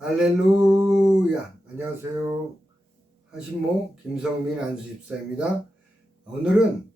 할렐루야. 안녕하세요. 하신모 김성민 안수집사입니다. 오늘은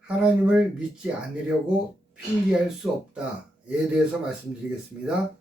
하나님을 믿지 않으려고 핑계할 수 없다에 대해서 말씀드리겠습니다.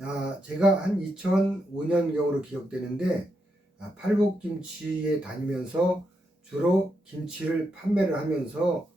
아, 제가 한 2005년경으로 기억되는데 아, 팔복김치에 다니면서 주로 김치를 판매를 하면서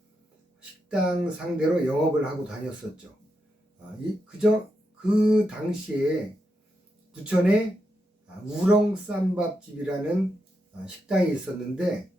식당 상대로 영업을 하고 다녔었죠. 아, 이, 그저 그 당시에 부천에 아, 우렁 쌈밥집이라는 아, 식당이 있었는데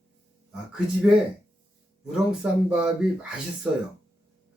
아, 그 집에 우렁 쌈밥이 맛있어요.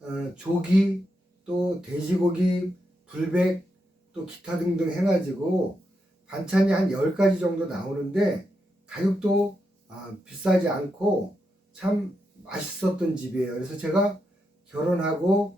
어, 조기 또 돼지고기 불백 또 기타 등등 해가지고 반찬이 한 10가지 정도 나오는데 가격도 아, 비싸지 않고 참 맛있었던 집이에요. 그래서 제가 결혼하고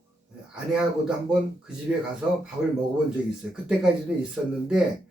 아내하고도 한번 그 집에 가서 밥을 먹어본 적이 있어요. 그때까지는 있었는데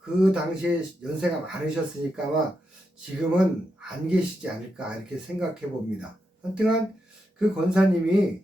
그 당시에 연세가 많으셨으니까 아마 지금은 안 계시지 않을까 이렇게 생각해 봅니다. 하여튼간 그 권사님이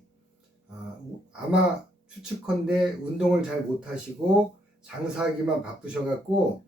아, 아마 추측컨대 운동을 잘 못하시고 장사하기만 바쁘셔갖고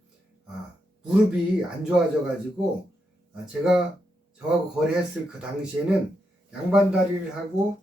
아, 무릎이 안 좋아져가지고 아, 제가 저하고 거래했을 그 당시에는 양반 다리를 하고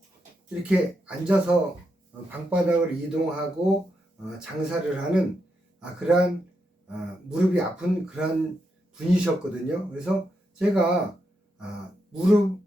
이렇게 앉아서 어, 방바닥을 이동하고 어, 장사를 하는 아, 그러한 아, 무릎이 아픈 그러한 분이셨거든요. 그래서 제가 아, 무릎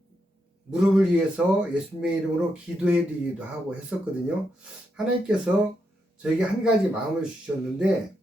무릎을 위해서 예수님의 이름으로 기도해 드리기도 하고 했었거든요. 하나님께서 저에게 한 가지 마음을 주셨는데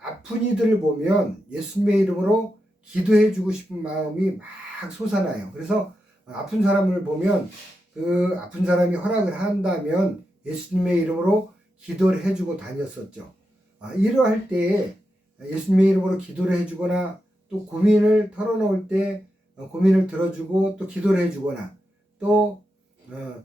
아픈 이들을 보면 예수님의 이름으로 기도해 주고 싶은 마음이 막 솟아나요. 그래서 아픈 사람을 보면 그 아픈 사람이 허락을 한다면 예수님의 이름으로 기도를 해주고 다녔었죠. 아, 이러할 때에 예수님의 이름으로 기도를 해주거나 또 고민을 털어놓을 때 어, 고민을 들어주고 또 기도를 해주거나 또 어,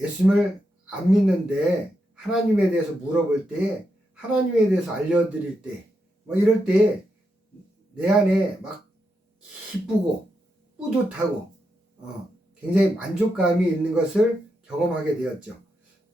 예수님을 안 믿는데 하나님에 대해서 물어볼 때 하나님에 대해서 알려드릴 때 뭐 이럴 때 내 안에 막 기쁘고 뿌듯하고 어, 굉장히 만족감이 있는 것을 경험하게 되었죠.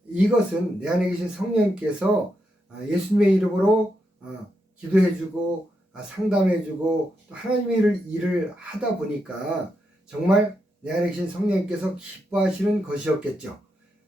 이것은 내 안에 계신 성령께서 아, 예수님의 이름으로 어, 기도해주고 아, 상담해주고 또 하나님의 일을, 일을 하다 보니까 정말 내 안에 계신 성령께서 기뻐하시는 것이었겠죠.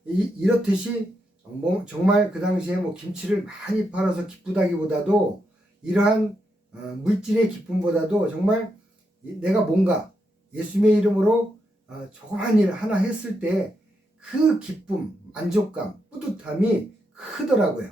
이, 이렇듯이 뭐 정말 그 당시에 뭐 김치를 많이 팔아서 기쁘다기보다도 이러한 어, 물질의 기쁨보다도 정말 내가 뭔가 예수님의 이름으로 어, 조그만 일 하나 했을 때 그 기쁨, 만족감, 뿌듯함이 크더라고요.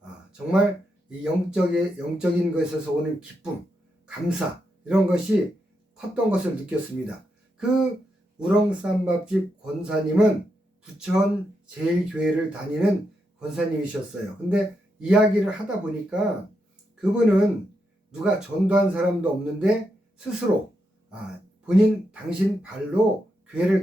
아, 정말 이 영적의 영적인 것에서 오는 기쁨, 감사 이런 것이 컸던 것을 느꼈습니다. 그 우렁쌈밥집 권사님은 부천 제일교회를 다니는 권사님이셨어요. 근데 이야기를 하다 보니까 그분은 누가 전도한 사람도 없는데 스스로 아, 본인 당신 발로 교회를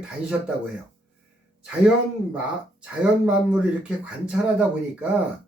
다니셨다고 해요. 자연 마, 자연 만물을 이렇게 관찰하다 보니까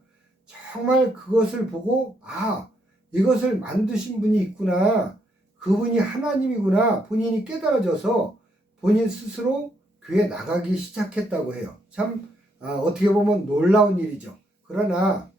정말 그것을 보고 아 이것을 만드신 분이 있구나 그분이 하나님이구나 본인이 깨달아져서 본인 스스로 교회 나가기 시작했다고 해요. 참 아, 어떻게 보면 놀라운 일이죠. 그러나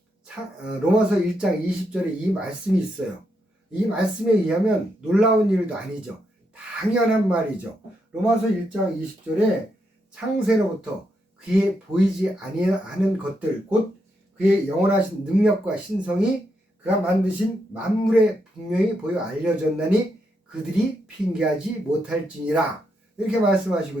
차, 어, 로마서 1장 20절에 이 말씀이 있어요. 이 말씀에 의하면 놀라운 일도 아니죠. 당연한 말이죠. 로마서 1장 20절에 창세로부터 그의 보이지 아니하는 것들 곧 그의 영원하신 능력과 신성이 그가 만드신 만물에 분명히 보여 알려졌나니 그들이 핑계하지 못할지니라 이렇게 말씀하시고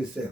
있어요.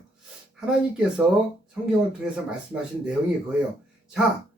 하나님께서 성경을 통해서 말씀하신 내용이 그거예요. 자,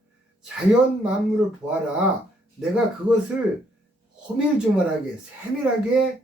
자연 만물을 보아라. 내가 그것을 호밀주멀하게 세밀하게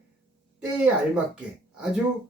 때에 알맞게 아주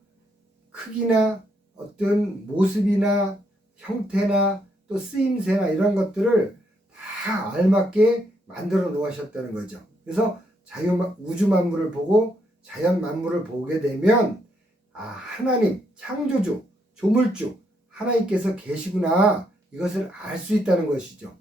크기나 어떤 모습이나 형태나 또 쓰임새나 이런 것들을 다 알맞게 만들어 놓으셨다는 거죠. 그래서 자연 우주 만물을 보고 자연 만물을 보게 되면 아 하나님 창조주 조물주 하나님께서 계시구나 이것을 알 수 있다는 것이죠.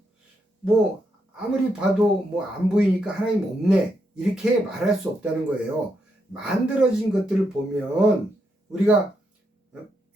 뭐 아무리 봐도 뭐 안 보이니까 하나님 없네 이렇게 말할 수 없다는 거예요. 만들어진 것들을 보면 우리가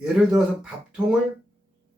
예를 들어서 밥통을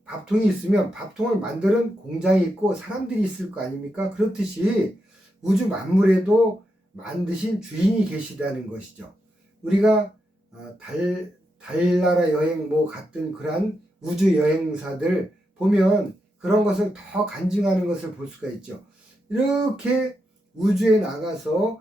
밥통이 있으면 밥통을 만드는 공장이 있고 사람들이 있을 거 아닙니까? 그렇듯이 우주 만물에도 만드신 주인이 계시다는 것이죠. 우리가 아, 달 달나라 여행 뭐 같은 그러한 우주 여행사들 보면 그런 것을 더 간증하는 것을 볼 수가 있죠. 이렇게 우주에 나가서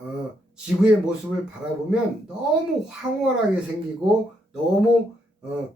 어, 지구의 모습을 바라보면 너무 황홀하게 생기고 너무 어,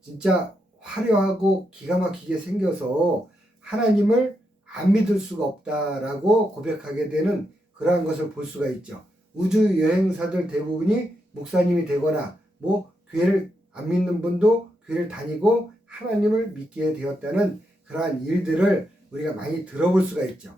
진짜 화려하고 기가 막히게 생겨서 하나님을 안 믿을 수가 없다라고 고백하게 되는 그러한 것을 볼 수가 있죠. 우주 여행사들 대부분이 목사님이 되거나 뭐 교회를 안 믿는 분도 교회를 다니고 하나님을 믿게 되었다는 그러한 일들을 우리가 많이 들어볼 수가 있죠.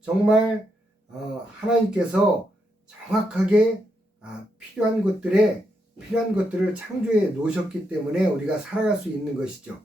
정말 어, 하나님께서 정확하게 아, 필요한 것들에 필요한 것들을 창조해 놓으셨기 때문에 우리가 살아갈 수 있는 것이죠.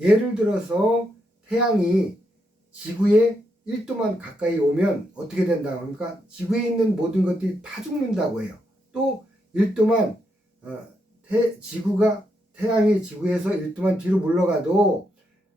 예를 들어서 태양이 지구에 1도만 가까이 오면 어떻게 된다고 합니까? 지구에 있는 모든 것들이 다 죽는다고 해요. 또 1도만 어, 태, 지구가 태양이 지구에서 1도만 뒤로 물러가도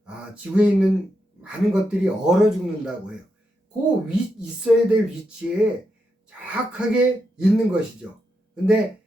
아, 지구에 있는 많은 것들이 얼어 죽는다고 해요. 그 위, 있어야 될 위치에 정확하게 있는 것이죠. 근데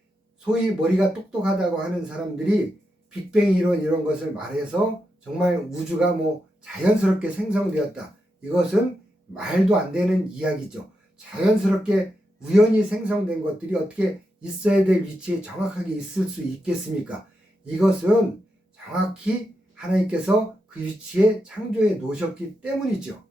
소위 머리가 똑똑하다고 하는 사람들이 빅뱅 이론 이런 것을 말해서 정말 우주가 뭐 자연스럽게 생성되었다. 이것은 말도 안 되는 이야기죠. 자연스럽게 우연히 생성된 것들이 어떻게 있어야 될 위치에 정확하게 있을 수 있겠습니까? 이것은 정확히 하나님께서 그 위치에 창조해 놓으셨기 때문이죠.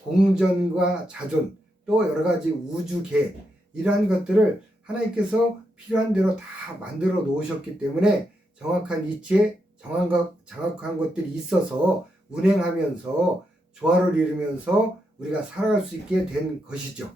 공전과 자존, 또 여러 가지 우주계, 이러한 것들을 하나님께서 필요한 대로 다 만들어 놓으셨기 때문에 정확한 위치에 정한 것, 정확한 것들이 있어서 운행하면서 조화를 이루면서 우리가 살아갈 수 있게 된 것이죠.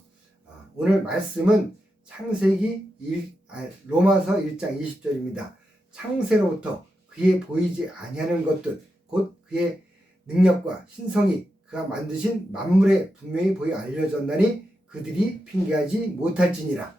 아, 오늘 말씀은 창세기 1, 아, 로마서 1장 20절입니다. 창세로부터 그의 보이지 아니하는 것들 곧 그의 능력과 신성이 그가 만드신 만물에 분명히 보여 알려졌나니 그들이 핑계하지 못할지니라.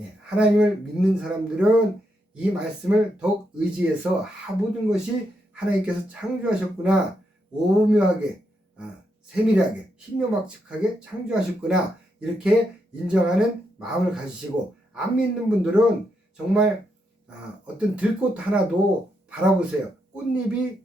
예, 하나님을 믿는 사람들은 이 말씀을 더욱 의지해서 아, 모든 것이 하나님께서 창조하셨구나 오묘하게 아, 세밀하게 신묘막측하게 창조하셨구나 이렇게 인정하는 마음을 가지시고 안 믿는 분들은 정말 아, 어떤 들꽃 하나도 바라보세요. 꽃잎이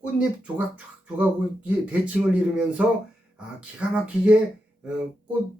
꽃잎 조각 조각이 대칭을 이루면서 아, 기가 막히게 어, 꽃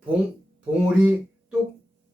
봉, 봉우리 또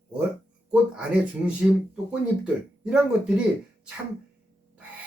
꽃 안에 중심 또 꽃잎들 이런 것들이 참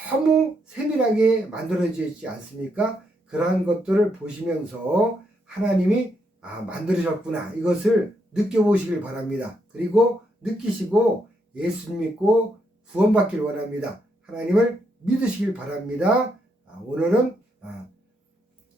너무 세밀하게 만들어져 있지 않습니까? 그러한 것들을 보시면서 하나님이 아, 만들으셨구나 이것을 느껴보시길 바랍니다. 그리고 느끼시고 예수 믿고 구원받길 원합니다. 하나님을 믿으시길 바랍니다. 아, 오늘은 아,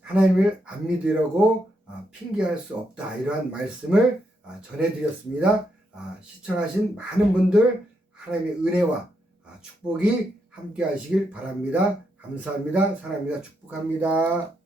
하나님을 안 믿으려고 아, 핑계할 수 없다 이러한 말씀을 아, 전해드렸습니다. 아, 시청하신 많은 분들 하나님의 은혜와 아, 축복이 함께 하시길 바랍니다. 감사합니다. 사랑합니다. 축복합니다.